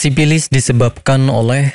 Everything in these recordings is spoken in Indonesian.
Sipilis disebabkan oleh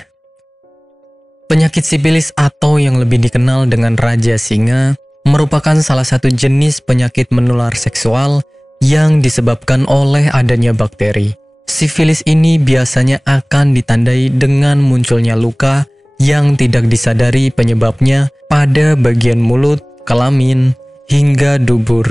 penyakit sipilis atau yang lebih dikenal dengan raja singa merupakan salah satu jenis penyakit menular seksual yang disebabkan oleh adanya bakteri. Sifilis ini biasanya akan ditandai dengan munculnya luka yang tidak disadari penyebabnya pada bagian mulut, kelamin, hingga dubur.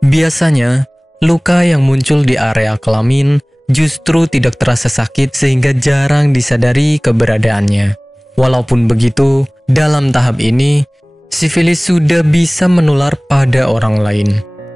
Biasanya, luka yang muncul di area kelamin justru tidak terasa sakit sehingga jarang disadari keberadaannya. Walaupun begitu, dalam tahap ini, sifilis sudah bisa menular pada orang lain.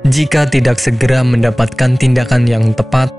Jika tidak segera mendapatkan tindakan yang tepat,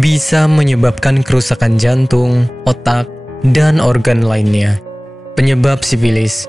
bisa menyebabkan kerusakan jantung, otak, dan organ lainnya. Penyebab sifilis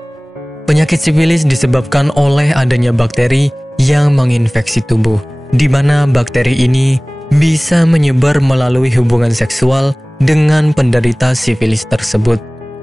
Penyakit sifilis disebabkan oleh adanya bakteri yang menginfeksi tubuh, di mana bakteri ini bisa menyebar melalui hubungan seksual dengan penderita sifilis tersebut.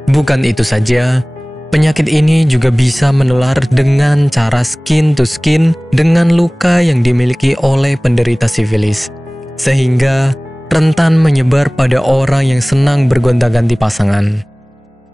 Bukan itu saja, penyakit ini juga bisa menular dengan cara skin to skin dengan luka yang dimiliki oleh penderita sifilis, sehingga rentan menyebar pada orang yang senang bergonta-ganti pasangan.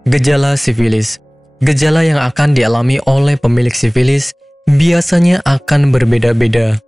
Gejala sifilis Gejala yang akan dialami oleh pemilik sifilis biasanya akan berbeda-beda,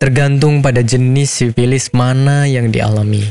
tergantung pada jenis sifilis mana yang dialami.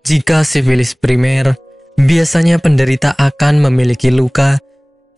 Jika sifilis primer, biasanya penderita akan memiliki luka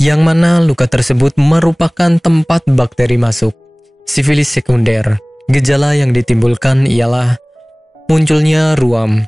yang mana luka tersebut merupakan tempat bakteri masuk. Sifilis sekunder, gejala yang ditimbulkan ialah munculnya ruam.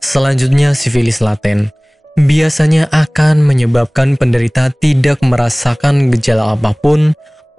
Selanjutnya sifilis laten, biasanya akan menyebabkan penderita tidak merasakan gejala apa pun,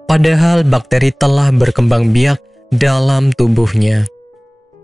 padahal bakteri telah berkembang biak dalam tubuhnya.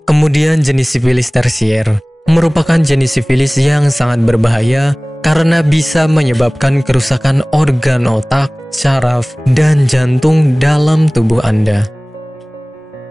Kemudian jenis sifilis tersier merupakan jenis sifilis yang sangat berbahaya karena bisa menyebabkan kerusakan organ otak, saraf, dan jantung dalam tubuh Anda.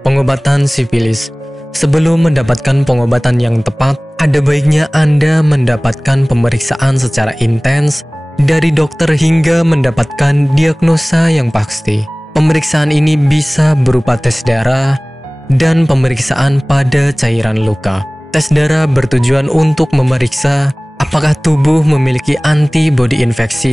Pengobatan sifilis Sebelum mendapatkan pengobatan yang tepat, ada baiknya Anda mendapatkan pemeriksaan secara intens dari dokter hingga mendapatkan diagnosa yang pasti. Pemeriksaan ini bisa berupa tes darah dan pemeriksaan pada cairan luka. Tes darah bertujuan untuk memeriksa apakah tubuh memiliki antibodi infeksi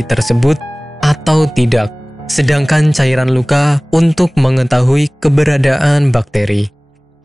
tersebut atau tidak. Sedangkan cairan luka untuk mengetahui keberadaan bakteri.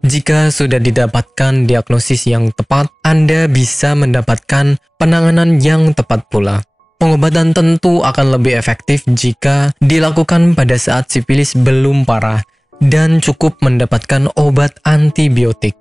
Jika sudah didapatkan diagnosis yang tepat, Anda bisa mendapatkan penanganan yang tepat pula. Pengobatan tentu akan lebih efektif jika dilakukan pada saat sifilis belum parah dan cukup mendapatkan obat antibiotik.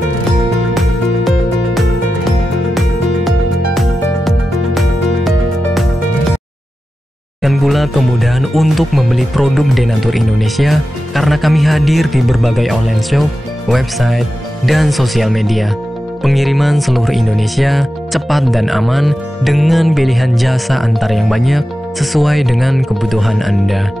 dan pula kemudahan untuk membeli produk Denatur Indonesia karena kami hadir di berbagai online shop, website, dan sosial media. Pengiriman seluruh Indonesia cepat dan aman dengan pilihan jasa antar yang banyak sesuai dengan kebutuhan Anda.